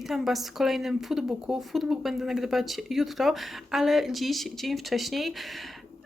Witam Was w kolejnym foodbooku. Foodbook będę nagrywać jutro, ale dziś, dzień wcześniej,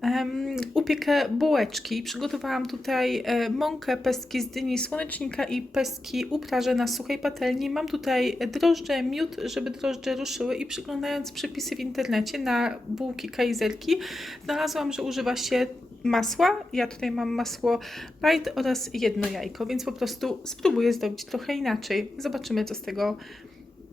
em, upiekę bułeczki. Przygotowałam tutaj e, mąkę, pestki z dyni słonecznika i pestki uprażę na suchej patelni. Mam tutaj drożdże, miód, żeby drożdże ruszyły i przyglądając przepisy w internecie na bułki kajzerki, znalazłam, że używa się masła. Ja tutaj mam masło light oraz jedno jajko, więc po prostu spróbuję zrobić trochę inaczej. Zobaczymy, co z tego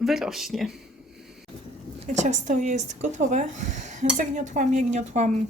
wyrośnie. Ciasto jest gotowe. Zagniotłam je, gniotłam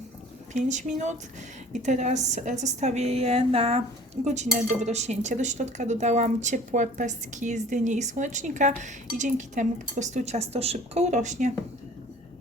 5 minut i teraz zostawię je na godzinę do wyrośnięcia. Do środka dodałam ciepłe pestki z dyni i słonecznika i dzięki temu po prostu ciasto szybko urośnie.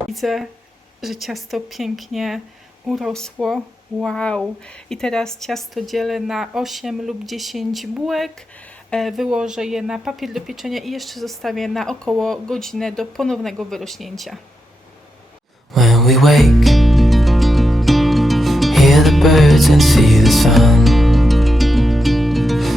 Widzę, że ciasto pięknie urosło. Wow! I teraz ciasto dzielę na 8 lub 10 bułek. E, Wyłożę je na papier do pieczenia i jeszcze zostawię na około godzinę do ponownego wyrośnięcia. When we wake, hear the birds and see the sun.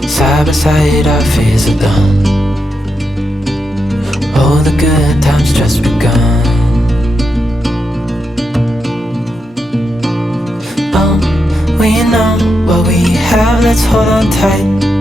Side by side, our fears are done. Oh, the good times just begun. Oh, we know what we have, let's hold on tight.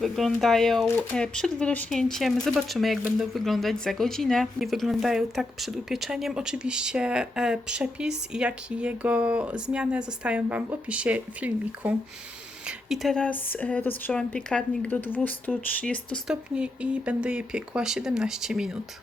Wyglądają e, przed wyrośnięciem, zobaczymy jak będą wyglądać za godzinę. I wyglądają tak przed upieczeniem. Oczywiście e, przepis, jak i jego zmiany zostają Wam w opisie filmiku. I teraz e, rozgrzałam piekarnik do 230 stopni i będę je piekła 17 minut.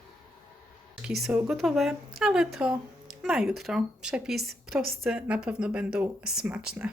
Są gotowe, ale to na jutro. Przepis prosty, na pewno będą smaczne.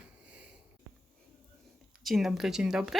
Dzień dobry, dzień dobry.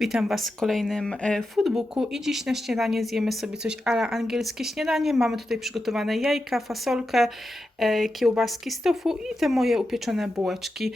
Witam Was w kolejnym e, foodbooku i dziś na śniadanie zjemy sobie coś ala angielskie śniadanie. Mamy tutaj przygotowane jajka, fasolkę, e, kiełbaski z tofu i te moje upieczone bułeczki.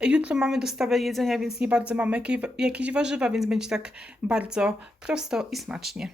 Jutro mamy dostawę jedzenia, więc nie bardzo mamy jakiej, jakieś warzywa, więc będzie tak bardzo prosto i smacznie.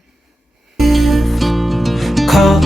Call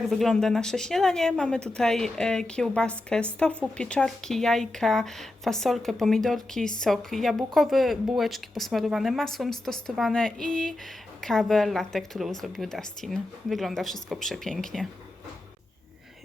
tak wygląda nasze śniadanie. Mamy tutaj e, kiełbaskę z tofu, pieczarki, jajka, fasolkę, pomidorki, sok jabłkowy, bułeczki posmarowane masłem stostowane i kawę latte, którą zrobił Dustin. Wygląda wszystko przepięknie.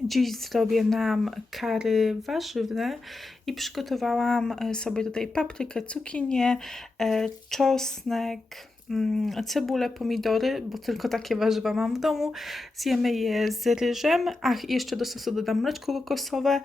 Dziś zrobię nam kary warzywne i przygotowałam e, sobie tutaj paprykę, cukinię, e, czosnek, cebulę, pomidory, bo tylko takie warzywa mam w domu. Zjemy je z ryżem. Ach, i jeszcze do sosu dodam mleczko kokosowe.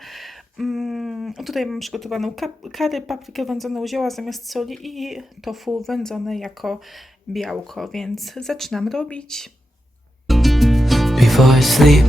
Mm, Tutaj mam przygotowaną kary, paprykę wędzoną zioła zamiast soli i tofu wędzone jako białko, więc zaczynam robić. before I sleep.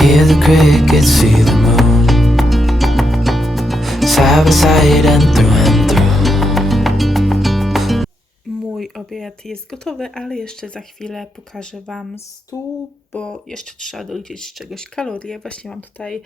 Hear the crickets, see the moon. Side by side and through and obiad jest gotowy, ale jeszcze za chwilę pokażę Wam stół, bo jeszcze trzeba doliczyć czegoś kalorie. Właśnie mam tutaj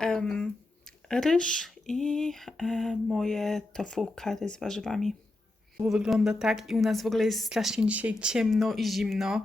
em, ryż i e, moje tofu kary z warzywami. Wygląda tak i u nas w ogóle jest strasznie dzisiaj ciemno i zimno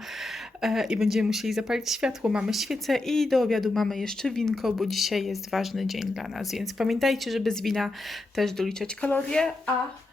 e, i będziemy musieli zapalić światło. Mamy świecę i do obiadu mamy jeszcze winko, bo dzisiaj jest ważny dzień dla nas, więc pamiętajcie, żeby z wina też doliczać kalorie, a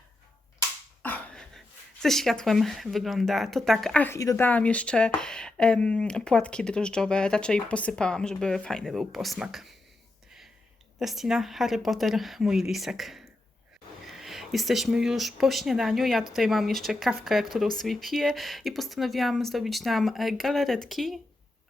ze światłem wygląda to tak. Ach, i dodałam jeszcze em, płatki drożdżowe. Raczej posypałam, żeby fajny był posmak. Dustina, Harry Potter, mój lisek. Jesteśmy już po śniadaniu. Ja tutaj mam jeszcze kawkę, którą sobie piję i postanowiłam zrobić nam e, galaretki,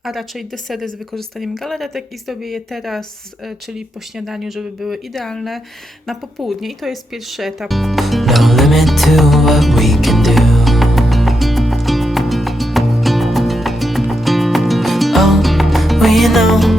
a raczej desery z wykorzystaniem galaretek i zrobię je teraz, e, czyli po śniadaniu, żeby były idealne na popołudnie. I to jest pierwszy etap. No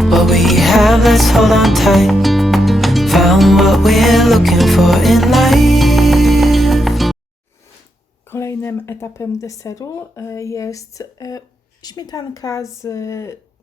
what we have, let's hold on tight. Found what we're looking for in life. Kolejnym etapem deseru e, jest e, śmietanka z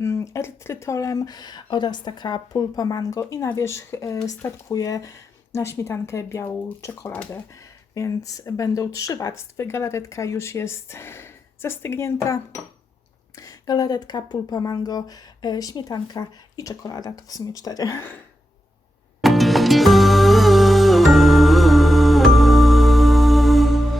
mm, erytrytolem oraz taka pulpa mango i na wierzch e, statkuje na śmietankę białą czekoladę. Więc będą trzy warstwy. Galaretka już jest zastygnięta. Galaretka, pulpa mango, e, śmietanka i czekolada. To w sumie cztery.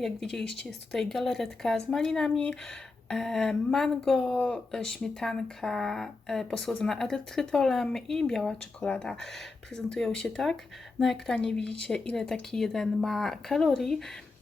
Jak widzieliście, jest tutaj galaretka z malinami, e, mango, e, śmietanka e, posłodzona erytrytolem i biała czekolada. Prezentują się tak. Na ekranie widzicie, ile taki jeden ma kalorii.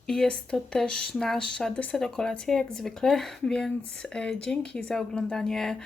I jest to też nasza deserokolacja, jak zwykle, więc dzięki za oglądanie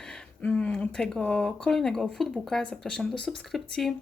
mm, tego kolejnego foodbooka. Zapraszam do subskrypcji,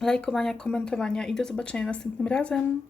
lajkowania, komentowania i do zobaczenia następnym razem.